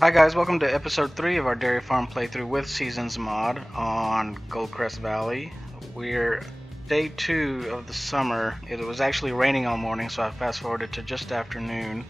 Hi guys, welcome to episode 3 of our dairy farm playthrough with Seasons mod on Goldcrest Valley. We're day 2 of the summer. It was actually raining all morning so I fast forwarded to just afternoon.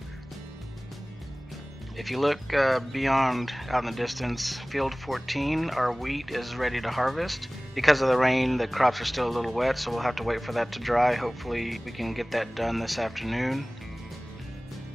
If you look uh, beyond out in the distance, field 14, our wheat is ready to harvest. Because of the rain, the crops are still a little wet so we'll have to wait for that to dry. Hopefully we can get that done this afternoon.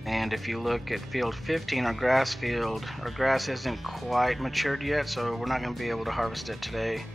And if you look at field 15, our grass field, our grass isn't quite matured yet, so we're not going to be able to harvest it today.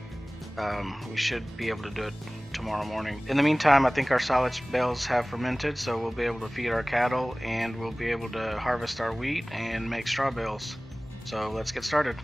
Um, we should be able to do it tomorrow morning. In the meantime, I think our silage bales have fermented, so we'll be able to feed our cattle and we'll be able to harvest our wheat and make straw bales. So let's get started.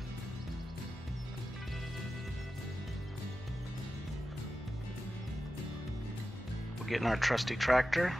We'll get in our trusty tractor.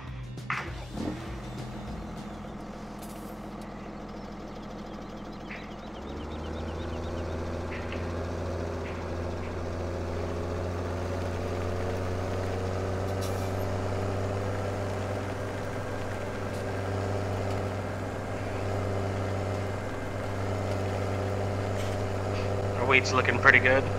Looking pretty good.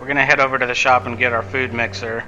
We're gonna head over to the shop and get our food mixer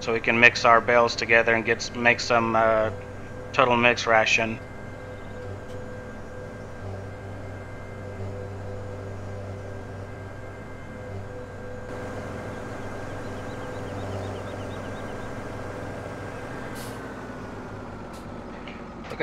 so we can mix our bales together and get make some uh, total mix ration.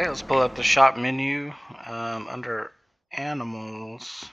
Let's pull up the shop menu um, under animals.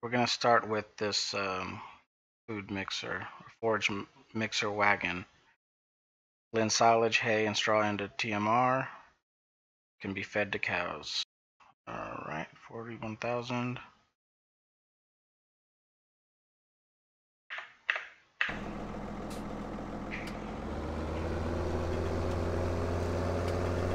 We're going to start with this um, food mixer, forage mixer wagon. Blend silage, hay, and straw into TMR. Can be fed to cows. All right, 41,000.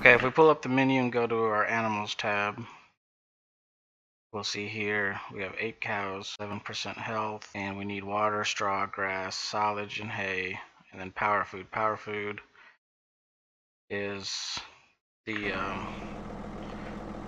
Okay, if we pull up the menu and go to our animals tab, we'll see here we have eight cows, 7% health, and we need water, straw, grass, silage, and hay, and then power food. Power food is the um,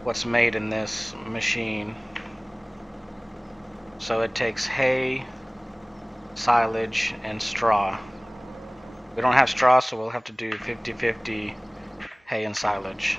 what's made in this machine. So it takes hay, silage, and straw. We don't have straw, so we'll have to do 50-50 hay and silage.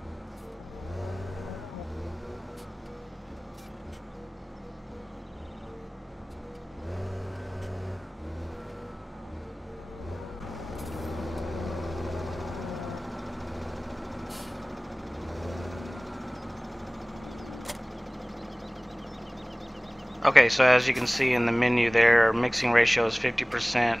Okay, so as you can see in the menu there, mixing ratio is 50%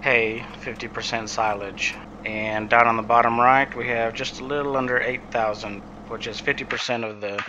hay, 50% silage. And down on the bottom right, we have just a little under 8,000, which is 50% of the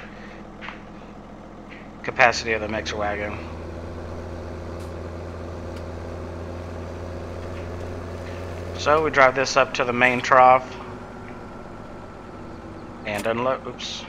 capacity of the mixer wagon. So we drive this up to the main trough and unload, oops,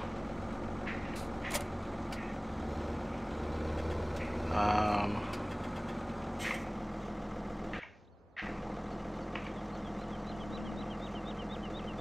Um,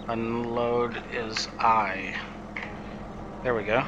unload is I. There we go.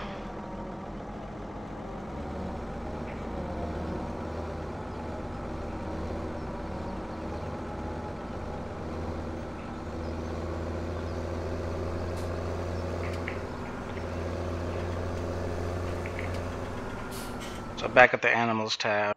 Back at the animals tab,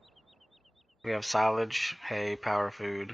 we have silage, hay, power food.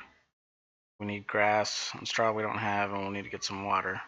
We need grass and straw we don't have, and we'll need to get some water.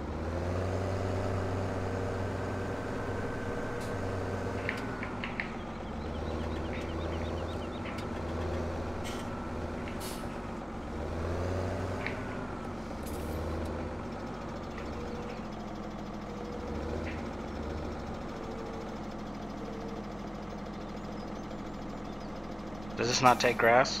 Does this not take grass?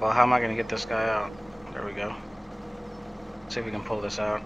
Well, how am I going to get this guy out? There we go. see if we can pull this out.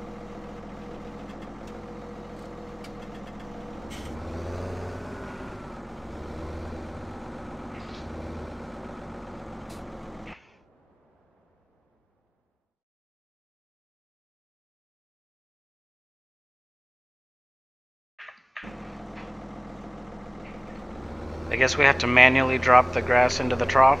Guess we have to manually drop the grass into the trough.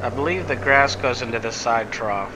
I believe the grass goes into the side trough.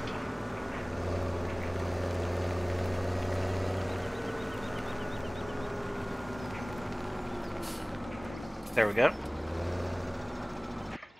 There we go.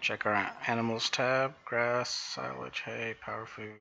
Check our animals tab, grass, silage, hay, power food,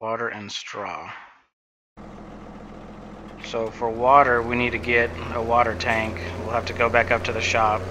water, and straw. So for water, we need to get a water tank. We'll have to go back up to the shop.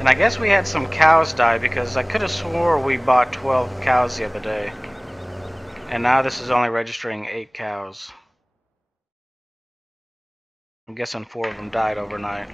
And I guess we had some cows die because I could have swore we bought 12 cows the other day. And now this is only registering 8 cows. I'm guessing four of them died overnight.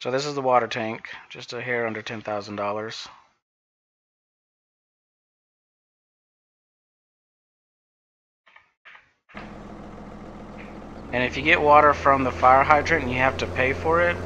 So this is the water tank, just a hair under $10,000. And if you get water from the fire hydrant and you have to pay for it,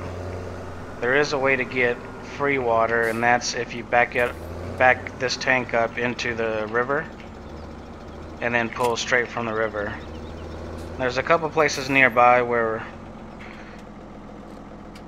there is a way to get free water, and that's if you back it, back this tank up into the river, and then pull straight from the river. There's a couple places nearby where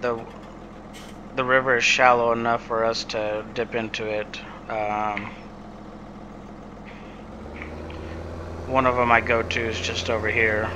the the river is shallow enough for us to dip into it. Um, one of them I go to is just over here.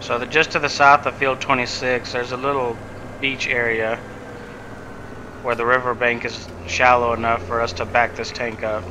So the, just to the south of Field 26, there's a little beach area where the riverbank is shallow enough for us to back this tank up.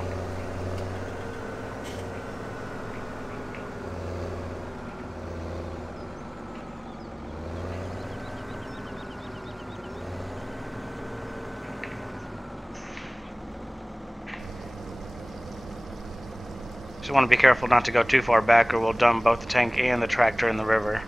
Just want to be careful not to go too far back or we'll dump both the tank and the tractor in the river.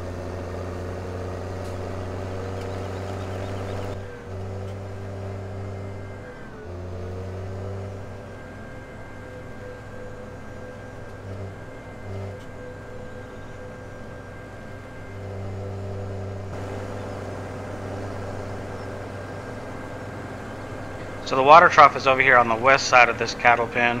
So the water trough is over here on the west side of this cattle pen.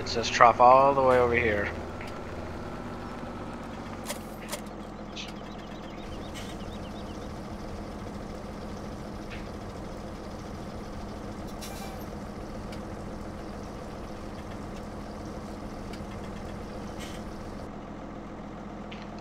It says trough all the way over here.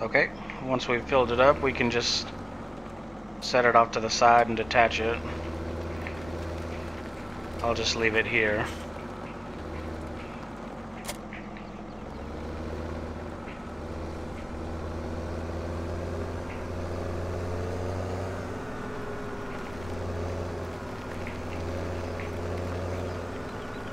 Okay, once we've filled it up, we can just set it off to the side and detach it. I'll just leave it here.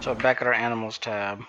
So back at our animals tab.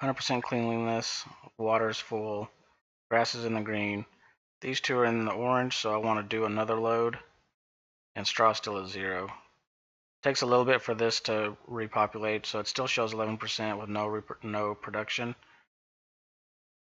100% cleanliness, water is full, grass is in the green. These two are in the orange, so I want to do another load, and straw still is zero. Takes a little bit for this to repopulate, so it still shows 11% with no no production.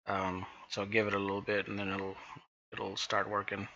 Um, so give it a little bit, and then it'll it'll start working.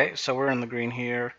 Okay, so we're in the green here.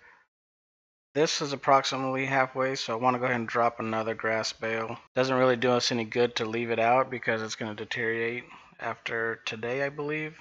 This is approximately halfway, so I want to go ahead and drop another grass bale. Doesn't really do us any good to leave it out because it's going to deteriorate after today, I believe.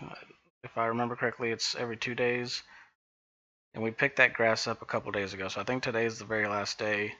If I remember correctly, it's every two days. And we picked that grass up a couple days ago, so I think today is the very last day.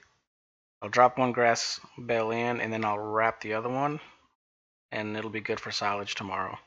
I'll drop one grass bale in, and then I'll wrap the other one, and it'll be good for silage tomorrow.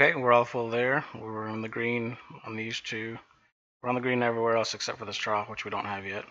Okay, we're all full there. We're in the green on these two. We're on the green everywhere else except for the straw, which we don't have yet.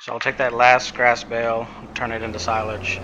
So I'll take that last grass bale, turn it into silage.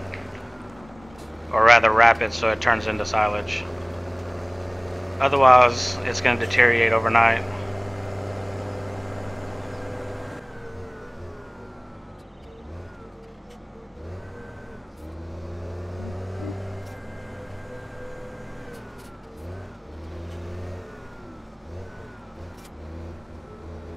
Or rather wrap it so it turns into silage. Otherwise, it's going to deteriorate overnight.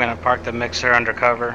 I'm gonna park the mixer under cover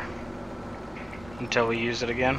until we use it again.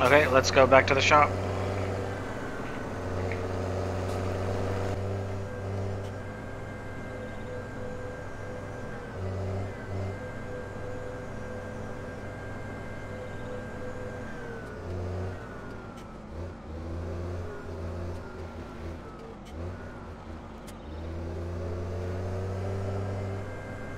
Okay, let's go back to the shop.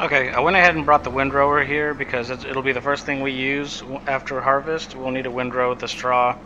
Okay, I went ahead and brought the windrower here because it'll be the first thing we use after harvest. We'll need a windrow with the straw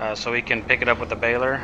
uh, so we can pick it up with the baler.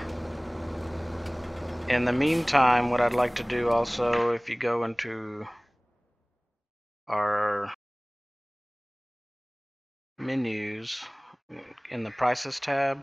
In the meantime, what I'd like to do also, if you go into our menus in the prices tab,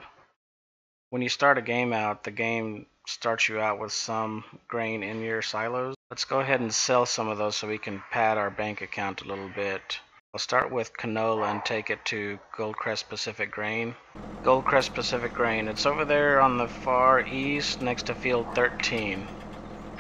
when you start a game out, the game starts you out with some grain in your silos. Let's go ahead and sell some of those so we can pad our bank account a little bit. I'll start with canola and take it to Goldcrest Pacific Grain. Goldcrest Pacific Grain, it's over there on the far east next to field 13.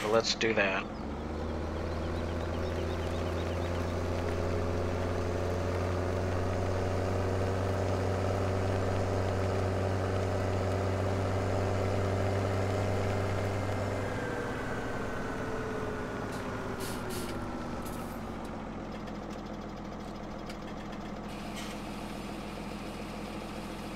So let's do that.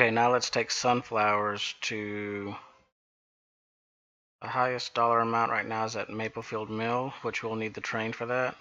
Okay, now let's take sunflowers to the highest dollar amount right now is at Maplefield Mill, which we'll need the train for that.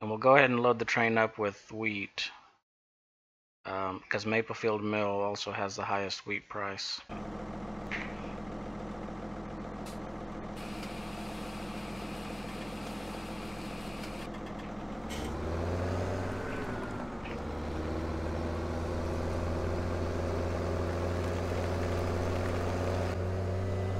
And we'll go ahead and load the train up with wheat because um, Maplefield Mill also has the highest wheat price.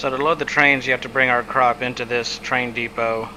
So to load the trains, you have to bring our crop into this train depot,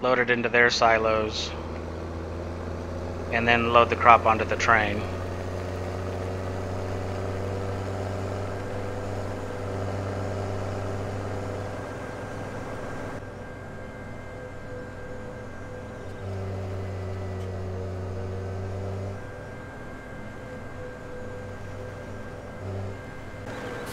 load it into their silos, and then load the crop onto the train.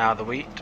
Now the wheat.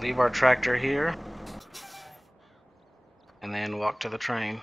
Leave our tractor here and then walk to the train.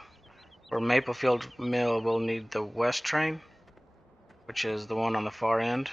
For Maplefield Mill, we'll need the west train, which is the one on the far end.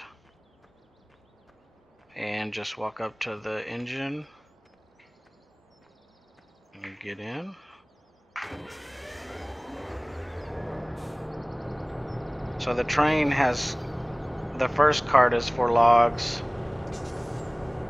And just walk up to the engine and get in. So the train has, the first cart is for logs,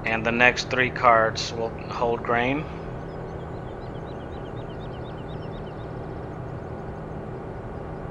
and the next three carts will hold grain.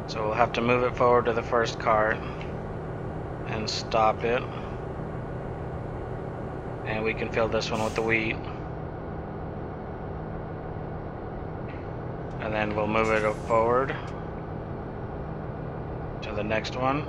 So we'll have to move it forward to the first cart and stop it. And we can fill this one with the wheat. And then we'll move it forward to the next one.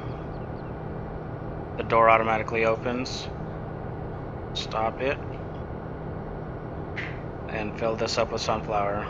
The door automatically opens. Stop it. And fill this up with sunflower.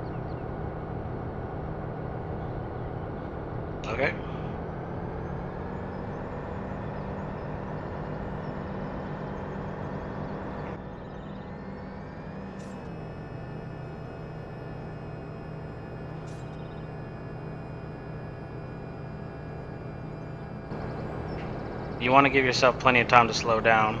You want to give yourself plenty of time to slow down.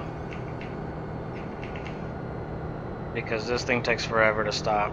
Because this thing takes forever to stop.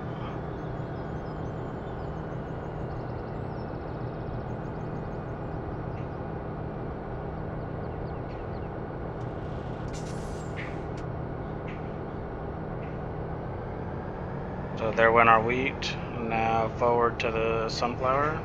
So there went our wheat. Now forward to the sunflower.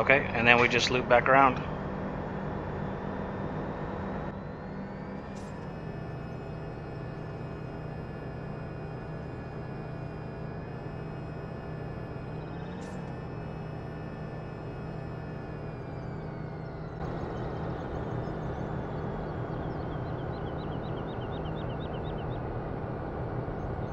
Okay, and then we just loop back around.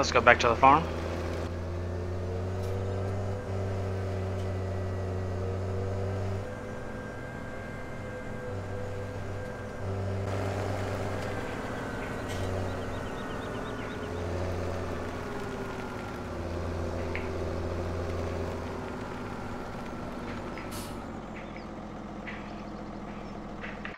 Let's go back to the farm.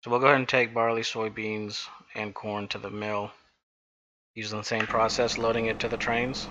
So we'll go ahead and take barley, soybeans, and corn to the mill using the same process, loading it to the trains.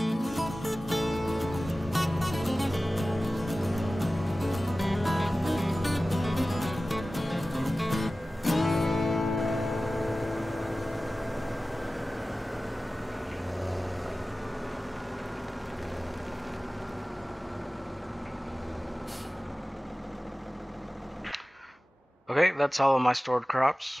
That's all of my stored crops.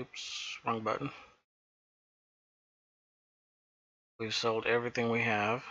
Oops, wrong button. We've sold everything we have.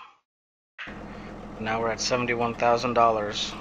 Now we're at $71,000.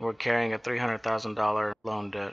We're carrying a $300,000 loan debt.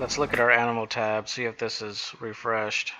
Let's look at our animal tab, see if this is refreshed.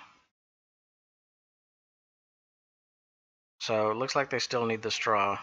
So it looks like they still need the straw.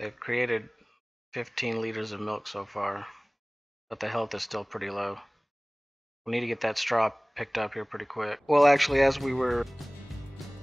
They've created 15 liters of milk so far, but the health is still pretty low. We need to get that straw picked up here pretty quick. Well, actually, as we were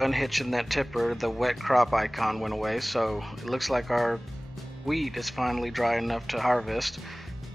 unhitching that tipper, the wet crop icon went away, so it looks like our wheat is finally dry enough to harvest.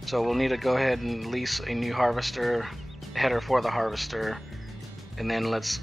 So we'll need to go ahead and lease a new harvester, header for the harvester, and then let's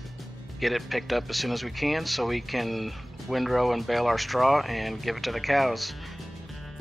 get it picked up as soon as we can so we can windrow and bale our straw and give it to the cows.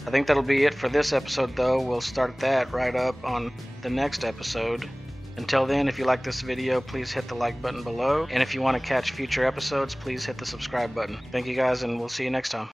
I think that'll be it for this episode though. We'll start that right up on the next episode. Until then, if you like this video, please hit the like button below. And if you want to catch future episodes, please hit the subscribe button. Thank you guys, and we'll see you next time.